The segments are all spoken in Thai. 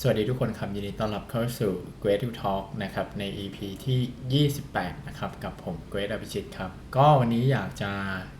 สวัสดีทุกคนครับ ยินดีต้อนรับเข้าสู่ Great to Talk นะครับใน EP ที่ 28 นะครับ กับผม Great อภิชิตครับ ก็วันนี้อยากจะ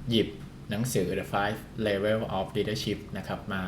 หยิบหนังสือ The Five Level of Leadership นะครับ มา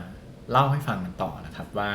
เล่าให้ฟังกันต่อนะครับว่า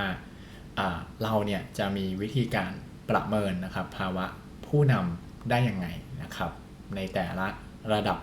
อ่าเราเนี่ยจะมีวิธีการประเมินนะครับ ภาวะผู้นำได้ยังไงนะครับ ในแต่ละระดับ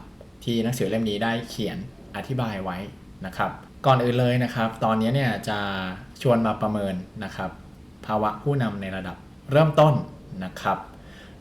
ที่หนังสือเล่มนี้ได้เขียนอธิบายไว้นะครับก่อนอื่นเลยนะครับ ตอนนี้เนี่ยจะชวนมาประเมินนะครับ ภาวะผู้นำในระดับเริ่มต้นนะครับ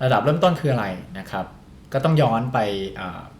ระดับเริ่มต้นคืออะไรนะครับ ก็ต้องย้อนไป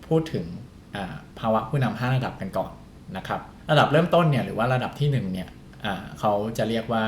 พูดถึงภาวะผู้นำห้าระดับกันก่อนนะครับ ระดับเริ่มต้นเนี่ยหรือว่าระดับที่หนึ่งเนี่ยเขาจะเรียกว่า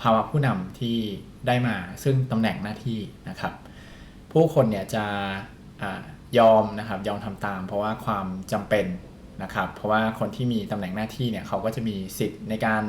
ภาวะผู้นำที่ได้มาซึ่งตำแหน่งหน้าที่นะครับ ผู้คนเนี่ยจะอายอมนะครับยอมทำตาม เพราะว่าความจำเป็นนะครับ เพราะว่าคนที่มีตำแหน่งหน้าที่เนี่ยเขาก็จะมีสิทธิ์ในการ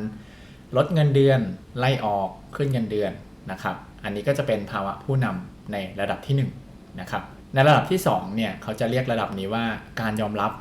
ลดเงินเดือน ไล่ออกขึ้นเงินเดือนนะครับ อันนี้ก็จะเป็นภาวะผู้นำในระดับที่1นะครับในระดับที่2เนี่ยเขาจะเรียกระดับนี้ว่าการยอมรับ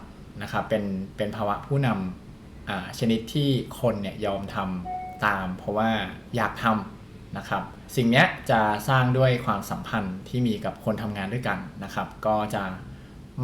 นะครับเป็นเป็นภาวะผู้นำอ่าชนิดที่คนเนี่ยยอมทำตาม เพราะว่าอยากทำนะครับ สิ่งนี้จะสร้างด้วยความสัมพันธ์ที่มีกับคนทำงานด้วยกันนะครับ ก็จะ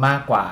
มากกว่า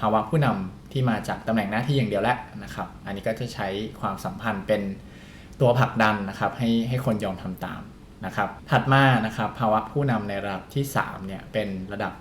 ภาวะผู้นำที่มาจากตำแหน่งหน้าที่อย่างเดียวแหละนะครับ อันนี้ก็จะใช้ความสัมพันธ์เป็น ตัวผลักดันนะครับให้ให้คนยอมทำตามนะครับ ถัดมานะครับภาวะผู้นำในระดับที่3เนี่ยเป็นระดับ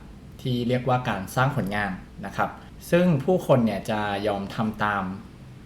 ที่เรียกว่าการสร้างผลงานนะครับ ซึ่งผู้คนเนี่ยจะยอมทำตาม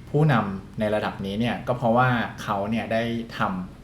ผู้นำในระดับนี้เนี่ยก็เพราะว่าเขาเนี่ยได้ท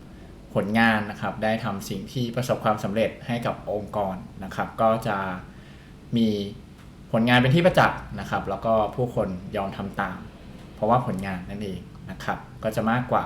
ำผลงานนะครับ ได้ทำสิ่งที่ประสบความสำเร็จให้กับองค์กรนะครับ ก็จะมีผลงานเป็นที่ประจักษ์นะครับ แล้วก็ผู้คนยอมทำตาม เพราะว่าผลงานนั่นเองนะครับ ก็จะมากกว่า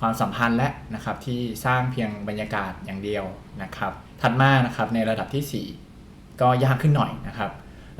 ความสัมพันธ์และนะครับที่สร้างเพียงบรรยากาศอย่างเดียวนะครับ ถัดมานะครับในระดับที่ 4 ก็ยากขึ้นหน่อยนะครับ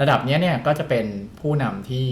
ระดับนี้เนี่ยก็จะเป็นผู้นำที่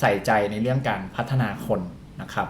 ใส่ใจในเรื่องการพัฒนาคนนะครับ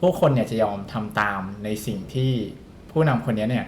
ผู้คนเนี่ยจะยอมทำตามในสิ่งที่ผู้นำคนนี้เนี่ย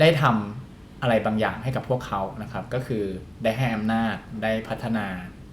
ได้ทำอะไรบางอย่างให้กับพวกเขานะครับ ก็คือได้ให้อำนาจได้พัฒนา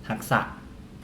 ทักษะ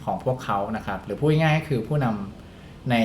ของพวกเขานะครับ หรือพูดง่ายๆคือผู้นำ ใน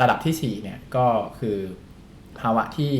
ระดับที่4เนี่ยก็คือภาวะที่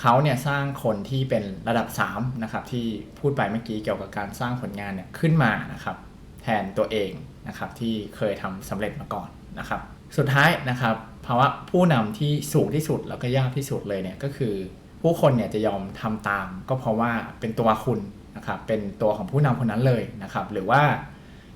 เขาเนี่ยสร้างคนที่เป็นระดับ3นะครับที่พูดไปเมื่อกี้เกี่ยวกับการสร้างผลงานเนี่ยขึ้นมานะครับแทนตัวเองนะครับที่เคยทำสำเร็จมาก่อนนะครับ สุดท้ายนะครับภาวะผู้นำที่สูงที่สุดแล้วก็ยากที่สุดเลยเนี่ยก็คือผู้คนเนี่ยจะยอมทำตาม ก็เพราะว่าเป็นตัวคุณนะครับเป็นตัวของผู้นำคนนั้นเลยนะครับหรือว่า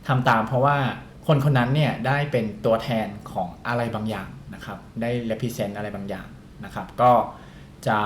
ทำตามเพราะว่า คนคนนั้นเนี่ยได้เป็นตัวแทนของอะไรบางอย่างนะครับ ได้ represent อะไรบางอย่างนะครับ ก็จะ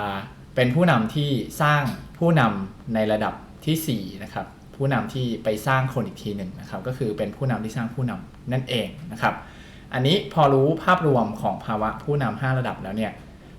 เป็นผู้นำที่สร้างผู้นำในระดับที่4นะครับผู้นำที่ไปสร้างคนอีกทีหนึ่งนะครับ ก็คือเป็นผู้นำที่สร้างผู้นำนั่นเองนะครับ อันนี้พอรู้ภาพรวมของภาวะผู้นำห้าระดับแล้วเนี่ย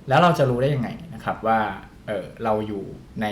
แล้วเราจะรู้ได้ยังไงนะครับว่าเออเราอยู่ใน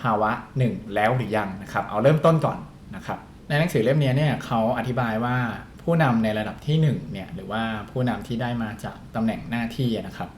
ภาวะหนึ่งแล้วหรือยังนะครับ เอาเริ่มต้นก่อนนะครับ ในหนังสือเล่มนี้เนี่ยเขาอธิบายว่าผู้นำในระดับที่1เนี่ยหรือว่าผู้นำที่ได้มาจากตำแหน่งหน้าที่นะครับ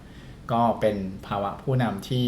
ก็เป็นภาวะผู้นำที่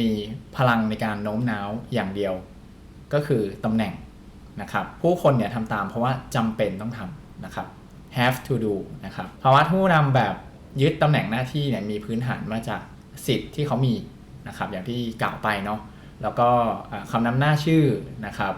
มีพลังในการโน้มน้าวอย่างเดียว ก็คือตำแหน่งนะครับ ผู้คนเนี่ยทำตามเพราะว่าจำเป็นต้องทำนะครับ have to do นะครับภาวะผู้นำแบบยึดตำแหน่งหน้าที่เนี่ยมีพื้นฐานมาจากสิทธิ์ที่เขามีนะครับอย่างที่กล่าวไปเนาะแล้วก็คำนำหน้าชื่อนะครับ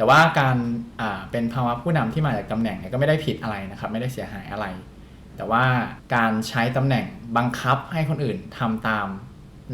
แต่ว่าการเป็นภาวะผู้นำที่มาจากตำแหน่งเนี่ยก็ไม่ได้ผิดอะไรนะครับ ไม่ได้เสียหายอะไร แต่ว่าการใช้ตำแหน่งบังคับให้คนอื่นทำตาม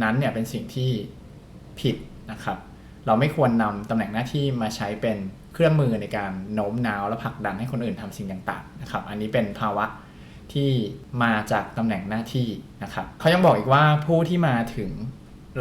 นั้นเนี่ยเป็นสิ่งที่ผิดนะครับ เราไม่ควรนำตำแหน่งหน้าที่มาใช้เป็นเครื่องมือในการโน้มน้าวและผลักดันให้คนอื่นทำสิ่งต่างๆนะครับ อันนี้เป็นภาวะที่มาจากตำแหน่งหน้าที่นะครับเขายังบอกอีกว่าผู้ที่มาถึง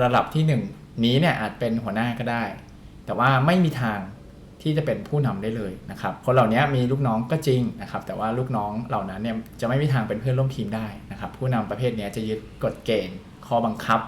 ระดับที่หนึ่งนี้เนี่ยอาจเป็นหัวหน้าก็ได้ แต่ว่าไม่มีทาง ที่จะเป็นผู้นำได้เลยนะครับคนเหล่านี้มีลูกน้องก็จริงนะครับแต่ว่าลูกน้องเหล่านั้นเนี่ยจะไม่มีทางเป็นเพื่อนร่วมทีมได้นะครับผู้นำประเภทนี้จะยึดกฎเกณฑ์ข้อบังคับ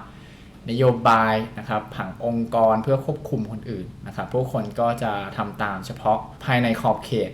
นโยบายนะครับผังองค์กรเพื่อควบคุมคนอื่นนะครับผู้คนก็จะทำตามเฉพาะภายในขอบเขต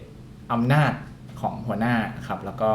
อำนาจของหัวหน้านะครับแล้วก็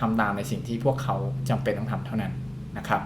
ทำตามในสิ่งที่พวกเขาจำเป็นต้องทำเท่านั้นนะครับ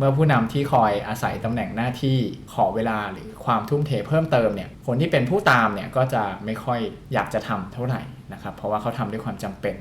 เมื่อผู้นำที่คอยอาศัยตำแหน่งหน้าที่ขอเวลาหรือความทุ่มเทเพิ่มเติมเนี่ยคนที่เป็นผู้ตามเนี่ยก็จะไม่ค่อยอยากจะทำเท่าไหร่นะครับเพราะว่าเขาทำด้วยความจำเป็น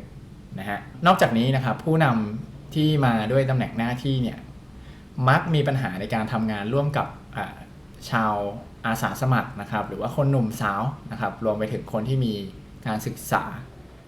นะฮะนอกจากนี้นะครับผู้นำที่มาด้วยตำแหน่งหน้าที่เนี่ยมักมีปัญหาในการทำงานร่วมกับชาวอาสาสมัครนะครับหรือว่าคนหนุ่มสาวนะครับรวมไปถึงคนที่มีการศึกษา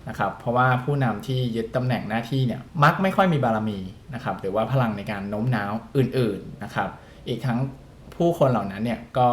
นะครับเพราะว่าผู้นำที่ยึดตำแหน่งหน้าที่เนี่ยมักไม่ค่อยมีบารมีนะครับหรือว่าพลังในการโน้มน้าวอื่นๆนะครับอีกทั้งผู้คนเหล่านั้นเนี่ยก็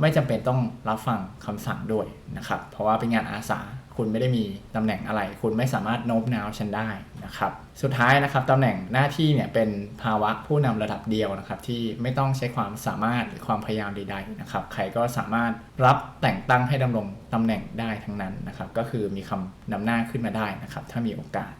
ไม่จำเป็นต้องรับฟังคำสั่งด้วยนะครับเพราะว่าเป็นงานอาสา คุณไม่ได้มีตำแหน่งอะไร คุณไม่สามารถโน้มน้าวฉันได้นะครับ สุดท้ายนะครับตำแหน่งหน้าที่เนี่ยเป็นภาวะผู้นำระดับเดียวนะครับ ที่ไม่ต้องใช้ความสามารถหรือความพยายามใดๆนะครับ ใครก็สามารถรับแต่งตั้งให้ดำรงตำแหน่งได้ทั้งนั้นนะครับ ก็คือมีคำนำหน้าขึ้นมาได้นะครับ ถ้ามีโอกาส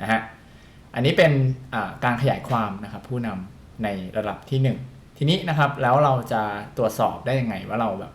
นะฮะอันนี้เป็นการขยายความนะครับ ผู้นำในระดับที่ 1 ทีนี้นะครับแล้วเราจะตรวจสอบได้ยังไงว่าเราแบบ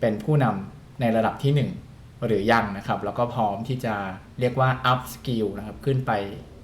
เป็นผู้นำในระดับที่ 1 หรือยังนะครับ แล้วก็พร้อมที่จะเรียกว่า up skill นะครับ ขึ้นไป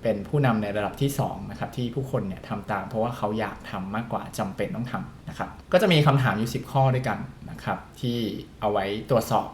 เป็นผู้นำในระดับที่2นะครับที่ผู้คนเนี่ยทำตาม เพราะว่าเขาอยากทำมากกว่าจำเป็นต้องทำนะครับ ก็จะมีคำถามอยู่ 10 ข้อด้วยกันนะครับ ที่เอาไว้ตรวจสอบ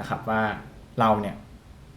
นะครับว่าเราเนี่ย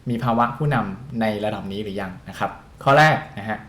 มีภาวะผู้นำในระดับนี้หรือยังนะครับ ข้อแรกนะฮะ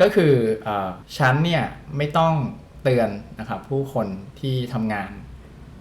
ก็คือออฉันเนี่ยไม่ต้องเตือนนะครับผู้คนที่ทำงาน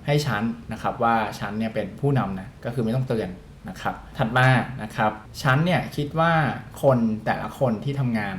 ให้ฉันนะครับว่าฉันเนี่ยเป็นผู้นำนะก็คือไม่ต้องเตือนนะครับถัดมานะครับฉันเนี่ยคิดว่าคนแต่ละคนที่ทำงาน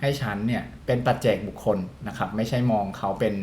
ให้ฉันเนี่ยเป็นปัจเจกบุคคลนะครับไม่ใช่มองเขาเป็น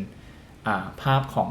าภาพของ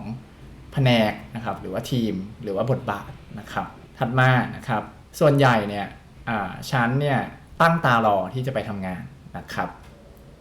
แผนกนะครับหรือว่าทีมหรือว่าบทบาทนะครับถัดมานะครับส่วนใหญ่เนี่ยอ่าฉันเนี่ยตั้งตารอที่จะไปทำงานนะครับ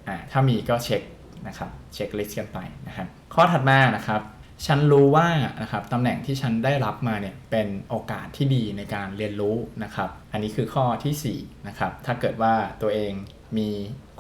อ่าถ้ามีก็เช็คนะครับเช็คลิสต์กันไปนะครับข้อถัดมานะครับ ฉันรู้ว่านะครับตำแหน่งที่ฉันได้รับมาเนี่ยเป็นโอกาสที่ดีในการเรียนรู้นะครับ อันนี้คือข้อที่4นะครับถ้าเกิดว่าตัวเองมี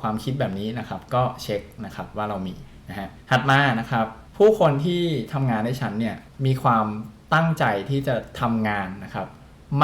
ความคิดแบบนี้นะครับก็เช็คนะครับว่าเรามีนะฮะถัดมานะครับ ผู้คนที่ทำงานให้ฉันเนี่ยมีความตั้งใจที่จะทำงานนะครับ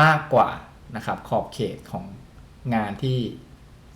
มากกว่านะครับขอบเขตของงานที่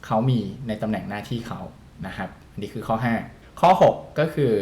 เขามีในตำแหน่งหน้าที่เขานะครับอันนี้คือข้อ 5 ข้อ 6 ก็คือ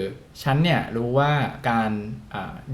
ฉันเนี่ยรู้ว่าการ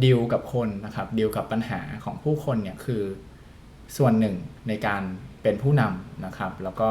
ดีลกับคนนะครับดีลกับปัญหาของผู้คนเนี่ยคือส่วนหนึ่งในการเป็นผู้นำนะครับ แล้วก็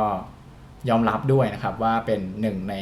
ยอมรับด้วยนะครับว่าเป็นหนึ่งใน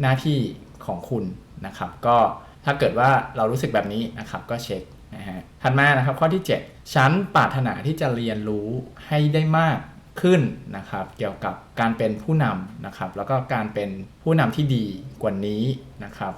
หน้าที่ของคุณนะครับ ก็ถ้าเกิดว่าเรารู้สึกแบบนี้นะครับก็เช็คนะฮะถัดมานะครับข้อที่ 7 ฉันปรารถนาที่จะเรียนรู้ให้ได้มาก ขึ้นนะครับเกี่ยวกับการเป็นผู้นำนะครับแล้วก็การเป็นผู้นำที่ดีกว่านี้นะครับ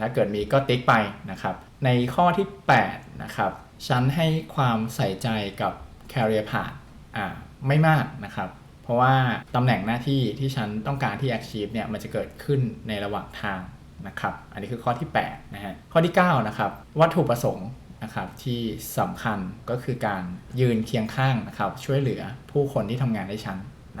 ถ้าเกิดมีก็ติ๊กไปนะครับในข้อที่8นะครับฉันให้ความใส่ใจกับ career path อ่าไม่มากนะครับเพราะว่าตำแหน่งหน้าที่ที่ฉันต้องการที่ achieve เนี่ยมันจะเกิดขึ้นในระหว่างทางนะครับอันนี้คือข้อที่8นะฮะข้อที่9นะครับวัตถุประสงค์ นะครับที่สำคัญก็คือการยืนเคียงข้างนะครับช่วยเหลือผู้คนที่ทำงานได้ชั้นน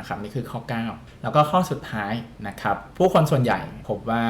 ะครับนี่คือข้อ 9 แล้วก็ข้อสุดท้ายนะครับผู้คนส่วนใหญ่พบว่า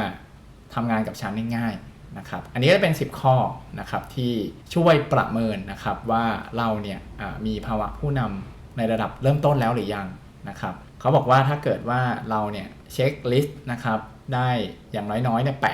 ทำงานกับชั้นได้ง่ายนะครับอันนี้ก็เป็น 10 ข้อนะครับที่ช่วยประเมินนะครับว่าเราเนี่ยมีภาวะผู้นำในระดับเริ่มต้นแล้วหรือยังนะครับเขาบอกว่าถ้าเกิดว่าเราเนี่ยเช็คลิสต์นะครับได้อย่างน้อยๆเนี่ยแ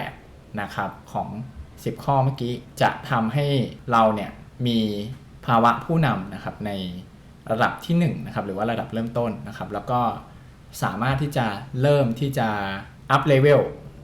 นะครับของ 10 ข้อเมื่อกี้จะทำให้เราเนี่ยมีภาวะผู้นำนะครับในระดับที่1นะครับหรือว่าระดับเริ่มต้นนะครับ แล้วก็สามารถที่จะเริ่มที่จะอัพเลเวล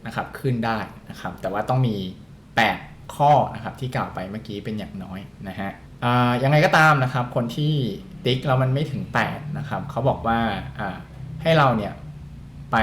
นะครับขึ้นได้นะครับ แต่ว่าต้องมี 8 ข้อนะครับที่กล่าวไปเมื่อกี้เป็นอย่างน้อยนะฮะยังไงก็ตามนะครับ คนที่ติ๊กเรามันไม่ถึง 8 นะครับเขาบอกว่าให้เราเนี่ยไป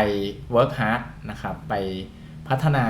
work hard นะครับ ไปพัฒนา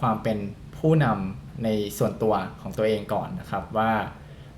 ความเป็นผู้นำ ในส่วนตัวของตัวเองก่อนนะครับว่า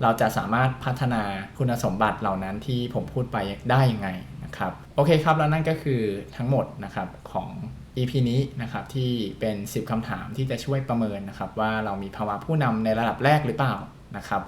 เราจะสามารถพัฒนาคุณสมบัติเหล่านั้นที่ผมพูดไปได้ยังไงนะครับโอเคครับแล้วนั่นก็คือทั้งหมดนะครับของ EP นี้นะครับที่เป็น 10คำถามที่จะช่วยประเมินนะครับว่าเรามีภาวะผู้นำในระดับแรกหรือเปล่านะครับ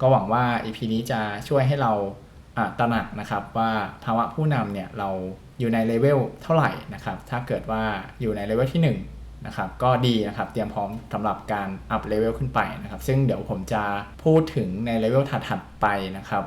ก็หวังว่า EP นี้จะช่วยให้เราอ่าตระหนักนะครับว่าภาวะผู้นำเนี่ยเราอยู่ในเลเวลเท่าไหร่นะครับถ้าเกิดว่าอยู่ในเลเวลที่ 1 นะครับก็ดีนะครับเตรียมพร้อมสำหรับการอัพเลเวลขึ้นไปนะครับซึ่งเดี๋ยวผมจะพูดถึงในเลเวลถัดๆไปนะครับ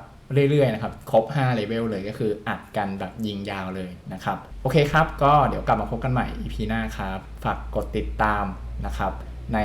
เรื่อยๆนะครับครบ5เลเวลเลยก็คืออัดกันแบบยิงยาวเลยนะครับโอเคครับ ก็เดี๋ยวกลับมาพบกันใหม่ EP หน้าครับ ฝากกดติดตามนะครับใน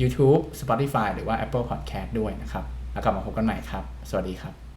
YouTube Spotify หรือว่า Apple Podcast ด้วยนะครับ แล้วกลับมาพบกันใหม่ครับ สวัสดีครับ